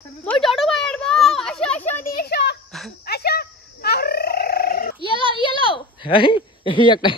ওই টোটো ভাইয়ের বউ আসো আসো দিয়ে এসো আসো। ইয়েলো ইয়েলো হ্যাঁ এই একটা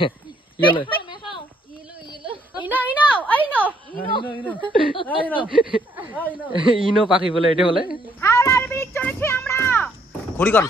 ইয়েলো ইনো ইনো ওই নো ইনো পাখি বলে এটা বলে হাওড়ার ব্রিজ চলেছি আমরা। ঘুরি কর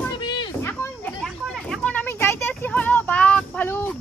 এখন এখন এখন আমি যাইতেছি হলো বাঘ ভালুক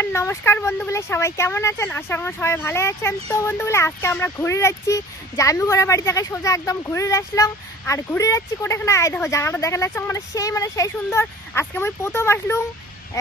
এন্ড নমস্কার বন্ধুগুলো সবাই কেমন আছেন? আশা করি সবাই ভালো আছেন। তো বন্ধুগুলো আজকে আমরা ঘুরে যাচ্ছি। জানু ঘোড়া বাড়ি থেকে সোজা একদম ঘুরে আসলাম। আর ঘুরে যাচ্ছি কোটেখানে এই দেখো জায়গাটা দেখে লাগছে মানে সেই মানে সেই সুন্দর। আজকে আমি প্রথম আসলুম।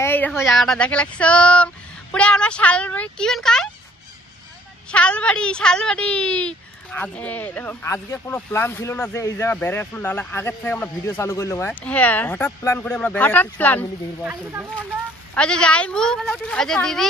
এই দেখো জায়গাটা দেখে লাগছ। পুরে আমরা শালবাড়ি কি বেন কায়? শালবাড়ি শালবাড়ি। আজকে কোনো প্ল্যান ছিল না যে এই জায়গা বেড়ে আসব নাহলে আগের থেকে আমরা ভিডিও চালু করলাম হ্যাঁ? হ্যাঁ। হঠাৎ প্ল্যান করে আমরা বেড়ে হঠাৎ আসছি আচ্ছা আচ্ছা দিদি।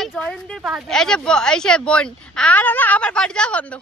এই যে এই যে বোন। আর হলো আমার বাড়ি যাওয়া বন্ধ।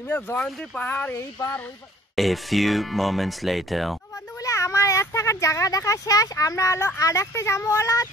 ইমে পাহাড় এই পাহাড় ওই পাহাড়। A few moments later. তো বন্ধু বলে আমার এক থাকার জায়গা দেখা শেষ। আমরা হলো আর একটা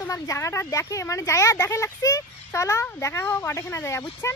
তোমার জায়গাটা দেখে মানে যাইয়া দেখে লাগছি। চলো দেখা হোক অনেকখানে যাইয়া বুঝছেন?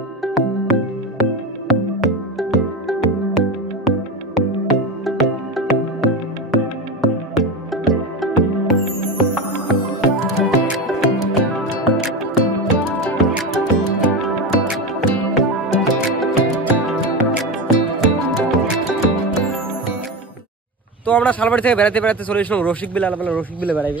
আমরা শালবাড়ি থেকে বেড়াতে বেড়াতে চলে এসলাম রসিক বিলে আলাদা রসিক বিলে বেড়াইবে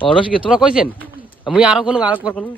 ও রসিক তোমরা কইছেন? মুই আরও কোনো আরও কোনো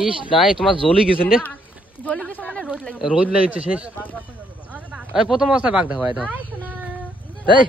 ইস নাই তোমার জলি গেছেন রে। রোদ লেগেছে। শেষ। এই প্রথম অবস্থায় বাঘ দেখো দেখো। এই।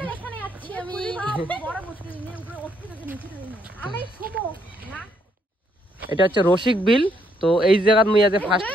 এটা হচ্ছে রসিক বিল তো এই জায়গাত মুই আজ ফার্স্ট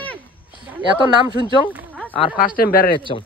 এত নাম শুনছং আর ফার্স্ট টাইম বেড়ে যাচ্ছং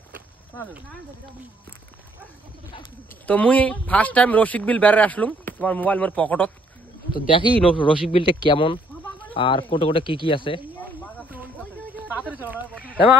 তো মুই ফার্স্ট টাইম রসিক বিল বেড়ে আসলুম, তোমার মোবাইল মোর পকেটত। তো দেখি রসিক বিলটা কেমন, আর কোটে কোটে কি কি আছে।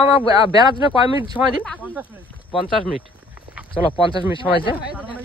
আমার বেড়ার জন্য কয় মিনিট সময় দিন? পঞ্চাশ মিনিট। চলো, পঞ্চাশ মিনিট সময় আছে।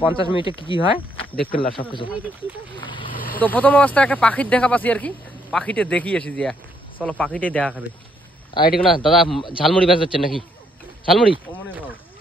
পঞ্চাশ মিনিটে কি কি হয়, দেখতে না সব কিছু তো প্রথম অবস্থায় একটা পাখির দেখা পাচ্ছি আর কি। পাখিটা দেখি এসে দিয়া। চলো, পাখিটাই দেখা খাবে। আর এটি না দাদা, ঝালমুড়ি বেঁচে যাচ্ছেন নাকি? ঝালমুড়ি?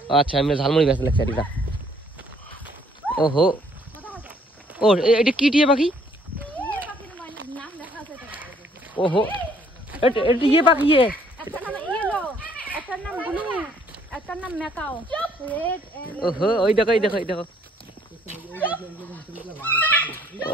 আচ্ছা আমি ঝালমুড়ি বেঁচে লাগছে এটা ওহো। ও এ- এটা কি টিয়ে পাখি? ওহো। এটা এটা ইয়ে পাখি ইয়ে একটা নাম ইয়েলো একটা নাম ব্লু একটা নাম মেকাও রেড ওহো ওই দেখো ওই দেখো ওই দেখো।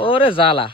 ওরে জালা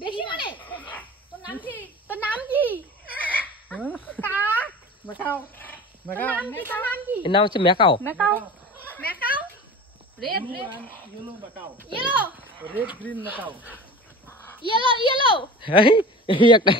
বেশি মানে? তোর নাম কি? তোর নাম কি? কাক মেকাও মেকাও নাম কি তোর নাম কি এর নাম হচ্ছে macaw macaw macaw red red yellow macaw yellow red green macaw yellow yellow হ্যাঁ এই একটা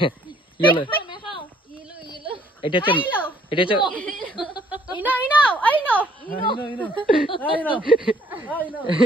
ইয়েলো মেকাও ইয়েলো ইয়েলো এটা হচ্ছে এটা হচ্ছে ইনো ইনো আই নো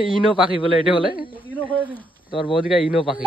ইনো পাখি বলে এটা বলে তোমার বৌদিকা ইনো পাখি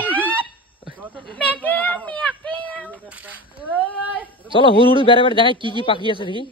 চলো হুড় হুড়ি বেড়ে বেড়ে দেখাই কি কি পাখি আছে দেখি।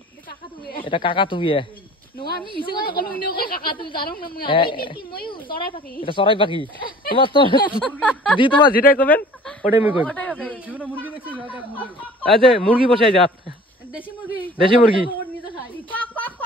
এটা কাকা তুবিয়ে এটা সরাই পাখি। তোমার দি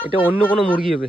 এটা অন্য কোনো মুরগি হবে।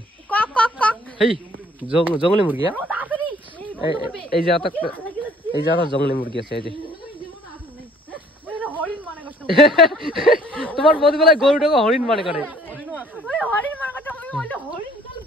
জং- জঙ্গলি মুরগি হ্যাঁ? এই- এই- এই জায়গাটা জঙ্গলি মুরগি আছে, এই যে। তোমার বৌদিবেলায় গরুটাকে হরিণ মানে করে।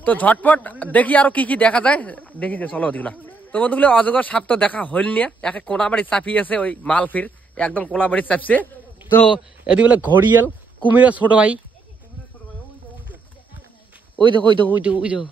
তো ঝটপট দেখি আরও কি কি দেখা যায়। দেখি যে চলো ওদিক না। তো বন্ধুগুলো অজগর সাপ তো দেখা হইল নিয়ে একে কোনা বাড়ি চাপিয়ে আছে ওই মালফির একদম কোলা বাড়ি চাপছে। তো এদিকে বলে ঘড়িয়াল কুমিরের ছোট ভাই। ওই দেখো ওই দেখো ওই দেখো ওই দেখো।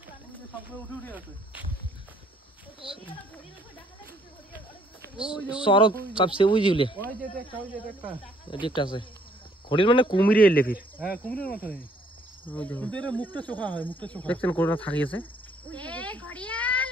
সরদ চাপছে ওই যে বলে একটা আছে ঘড়ির মানে কুমিরে এলে ফির। হ্যাঁ কুমিরের মতনই ওই দেখো। কিন্তু এটা মুখটা চোখা হয় মুখটা চোখা। দেখছেন করোনা থাকিয়েছে ঘড়িয়াল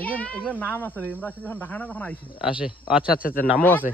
এগুলো এগুলোর নাম আছে রে আমরা যখন ঢাকা না তখন আইসি আসে। আচ্ছা আচ্ছা আচ্ছা নামও আছে।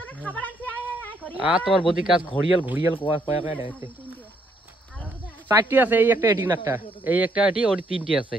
আর তোমার বদি কাজ ঘড়িয়াল ঘড়িয়াল কয়া কয়া কয়া চারটি আছে এই একটা এটি একটা এই একটা এটি ওটি তিনটি আছে।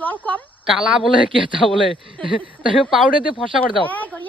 জল কম। কালা বলে কেঁচা বলে? তুমি পাউডার দিয়ে ফসা করে দাও।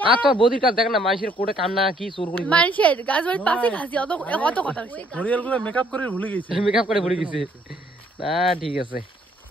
আর তোর বৌদির কাজ দেখেন না মানুষের কোটে কান্না কি চোর করি মানুষের গাছ বাড়ির পাশে খাসি অত অত কথা হচ্ছে ঘড়িয়ালগুলো মেকআপ করে ভুলে গেছে। মেকআপ করে ভরে গেছে। না ঠিক আছে।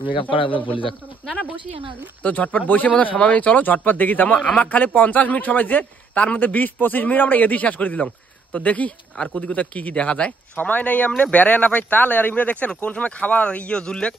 মেকআপ করা একদম ভুলে যাক। না না বসি না তো ঝটপট বসে মতো সময় নেই, চলো ঝটপট দেখি যাব আমার খালি পঞ্চাশ মিনিট সময় যে তার মধ্যে বিশ পঁচিশ মিনিট আমরা এদি শেষ করে দিলাম। তো দেখি আর কোথায় কোথায় কি কি দেখা যায়। সময় নেই এমনি বেড়ে না পাই তাল আর এমনি দেখছেন? কোন সময় খাবার ইয়ে জুললেক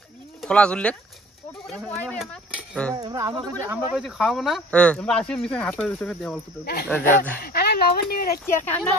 খোলা জুললেক। আমরা। আমরা কইছি খাওয়াবো না। হ্যাঁ। আমরা আসি মিশে হাতে চোখে দেওয়াল ফুটে। আচ্ছা, আচ্ছা। আরে লবণ নিয়ে যাচ্ছি আর কান্না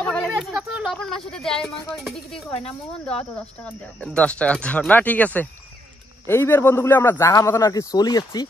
লবণ মাসিতে দেয় আমাকে বিক্রি হয় না মোহন তো টাকা টাকা ঠিক আছে। এইবার বন্ধুগুলো আমরা জায়গা মতন আর কি চলে যাচ্ছি।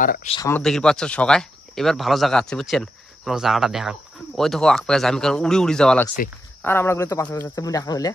আর সামনে দেখি পাচ্ছেন সবাই এবার ভালো জায়গা আছে বুঝছেন? তোমাকে জায়গাটা দেখান। ওই দেখো আকপাকে জামি কারণ উড়ি উড়ি যাওয়া লাগছে। আর আমরা গুলো তো পাশাপাশি আমি দেখা হলে।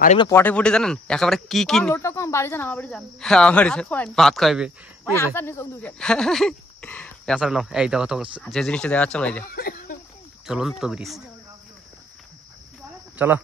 আর এমনি পটে পটে জানেন? একেবারে কি কি আমার খাওয়াই। ভাত খাইবে আসার নিয়ে নাও। এই দেখো তো যে জিনিসটা দেখা যাচ্ছে না এই যে চলুন তো ব্রিজ। চলো।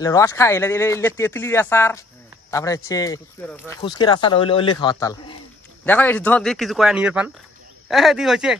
রস খাই এলে এলে তেঁতুলির আচার তারপরে হচ্ছে ফুচকের আসার ওইলে ওইলে খাওয়ার তাল দেখো তোমার দিকে কিছু কয়া নিজের পান। এ দি হয়েছে।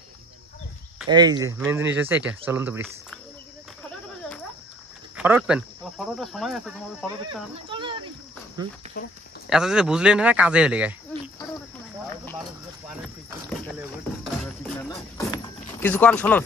এই যে মেন জিনিস হচ্ছে এটা। চলুন তো ব্রিজ ফটো উঠবেন এত যদি বুঝলেন না, কাজে হলে গায়ে কিছু কন শোনো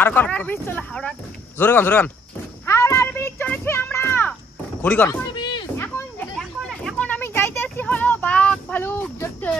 আর কন জোরে কন জোরে কন। ঘুরি কন। এখন আমি যাইতেছি হলো বাঘ ভালুক, দেখতে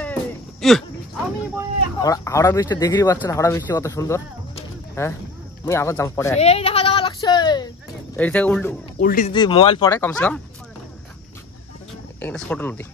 ইহ, আমি বলে এখন হাওড়া- হাওড়া বৃষ্টি দেখিরই পাচ্ছেন হাওড়া বৃষ্টি কত সুন্দর। হ্যাঁ? মুই আবার যাম পরে। এই থেকে উল্টি উল্টি যদি মোবাইল পড়ে কমসে কম। এখানে ছোট নদী।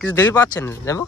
কিছু দেখি পাচ্ছেন যাব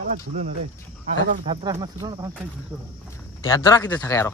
এলা ঝুলে না রে আগে তো ধাদ্রা না ছিল না তখন সেই ঝুলতো ধ্যাদরা কিতে থাকে আরও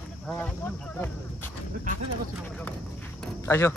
আসো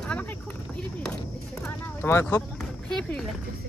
তোমাকে খুব ফিরি ফিরি লাগতেছে।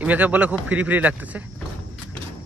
ইমেকে বলে খুব ফ্রি ফ্রি লাগতেছে।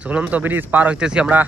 চলুন তো ব্রিজ পার হইতেছি আমরা।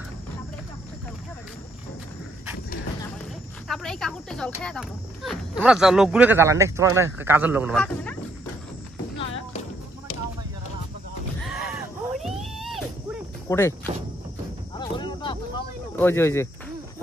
তোমরা লোকগুলোকে জ্বালান দেখ তোমার কাজের লোক না কোটে? ওই যে ওই যে।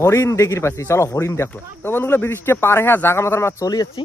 হরিণ দেখির পাচ্ছি। চলো হরিণ দেখো। তো বন্ধুগুলো ব্রিজকে পার হ্যাঁ জায়গা মতো আমরা চলে যাচ্ছি।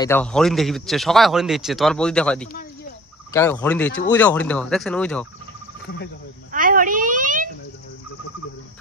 এই দেখো হরিণ দেখি দিচ্ছে। সকাল হরিণ দেখছে। তোমার বৌদি দেখো দি কেন হরিণ দেখছে? ওই দেখো হরিণ দেখো। দেখছেন? ওই দেখো।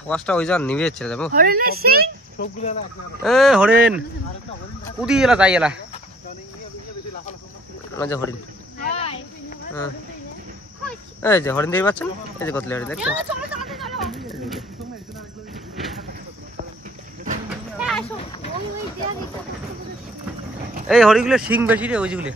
ফোকাসটা ওই যখন নিভে এলা একবার এ হরিণ কুদি এলা যাই এলা। যে হরিণ। হ্যাঁ। এই যে হরিণ দেখতে পাচ্ছেন? এই যে কতলে হরিণ দেখছেন এই হরিণগুলো শিং বেশি রে ওই যেগুলো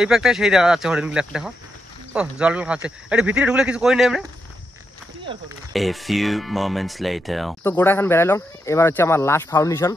এই প্যাকটা সেই দেখা যাচ্ছে হরিণগুলো একটা দেখো। ও জল টল খাচ্ছে। এটা ভিতরে ঢুকলে কিছু করি না এমনি A few moments later. তো গোটা এখন বেড়াইলাম। এবার হচ্ছে আমার লাস্ট ফাউন্ডেশন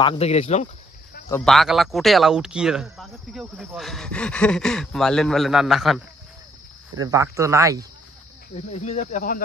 বাঘ দেখে গেছিলাম তো বাঘ এলা কোটে যায় না মারলেন মারলেন আর না খান। বাঘ তো নাই। এখানে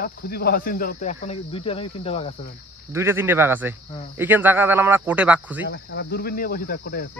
এখানে দুইটা নাকি তিনটা বাঘ আছে। দুইটা তিনটে বাঘ আছে হ্যাঁ। এইখানে জায়গা দেন আমরা কোটে বাঘ খুঁজি। দূরবীন নিয়ে বসে থাক কোটায় আছে।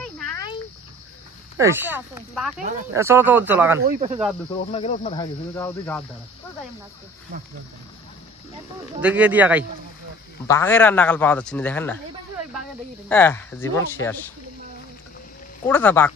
এ চলো তো চলো ওই পাশে জাত দিছে ওঠনা গেলে ওঠনা দেখা গেছে যাওয়া ওদিকে জাত ধারা। দেখিয়ে দিয়া বাঘের আর পাওয়া যাচ্ছে না, দেখেন না। হ্যাঁ জীবন শেষ। কোটে তা বাঘ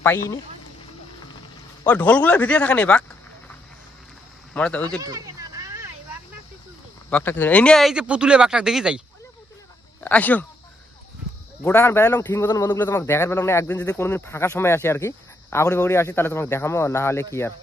ও ভিতরে থাকে বাঘ? মনে তো ওই যে বাঘটা এই নিয়ে এই যে পুতুলে বাঘটা, দেখি যাই। আসো। গোটাখান বেড়ালাম ঠিক মতন বন্ধুগুলো তোমাকে দেখার পেলাম না। একদিন যদি কোনোদিন ফাঁকা সময় আসে আর কি আগড়ি বাগড়ি আসি, তাহলে তোমাকে দেখাবো না হলে কি আর।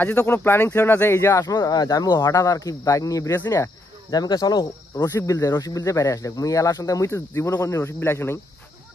আজ তো কোনো প্ল্যানিং ছিল না যে এই যে আসব আমি হঠাৎ আর কি বাইক নিয়ে বেরিয়েছি না। যে আমি চলো রসিক বিল দে রসিক বিল দিয়ে বেড়ে আসলে। মুই এলা শুনতে মুই তো জীবনে কোনোদিন রসিক বিল আসো নাই।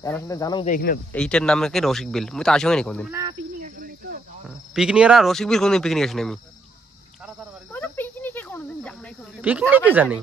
এলা শুনতে জানো যে এখানে এইটার নাম নাকি রসিক বিল? মুই তো আসো নাই কোনদিন। পিকনিক আর রসিক বিল কোনদিন পিকনিক আসি নাই আমি পিকনিকে জানি।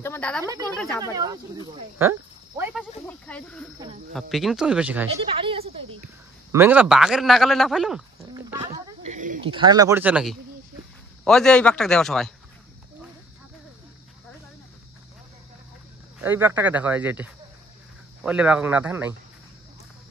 হ্যাঁ? পাশে পিকনিক তো ওই বেশি খাইস বাড়ি তো বাঘের নাগালে না পাইলাম? কি খাইলা পড়েছে নাকি? ওই যে এই বাঘটাকে দেখো সবাই। এই বাঘটাকে দেখো এই যে এটা। ওইলে বাঘ না দেখেন নাই?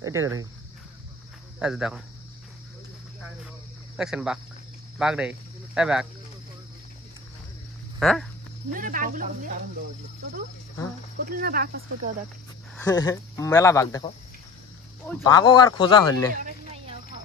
এটাকে দেখি। এই যে দেখো। দেখছেন বাঘ? বাঘ রে। এই বাঘ। হ্যাঁ? মেলা বাঘ দেখো। বাঘও আর খোঁজা হল না।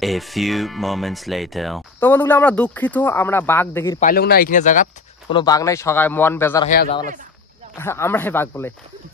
A few moments later. তো বন্ধুগুলো আমরা দুঃখিত আমরা বাঘ দেখি পাইলেও না এখানে জায়গাত কোনো বাঘ নাই সকাল মন বেজার হয়ে যাওয়া লাগছে। আমরাই বাঘ বলে।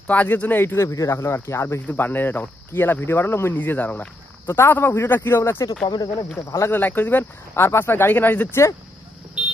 তো আজকের জন্য এইটুকু ভিডিও রাখলাম আর কি। আর বেশি দূর বানাই কি এলা ভিডিও বানালো আমি নিজে জানো না। তো তাও তোমার ভিডিওটা কীরকম লাগছে একটু কমেন্টে জানো ভিডিও ভালো লাগলে লাইক করে দিবেন। আর পাঁচটা গাড়ি কেনা দিচ্ছে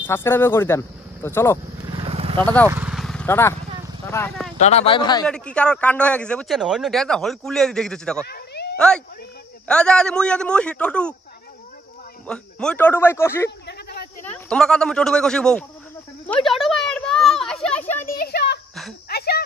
সাবস্ক্রাইবও করে দেন। তো চলো। টাটা দাও। টাটা। টাটা বাই ভাই কি কারোর কাণ্ড হয়ে গেছে বুঝছেন? হইন দেখ না হই কুলিয়ে দেখি দিচ্ছি দেখো। এই এই যা মুই আদি মুই টটু। মুই টটু ভাই কৌশিক তোমরা কান্তা মুই টটু ভাই কৌশিক বউ। মুই টটু ভাই আর বউ। আসো আসো দি এসো। আসো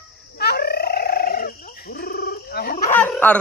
আর আর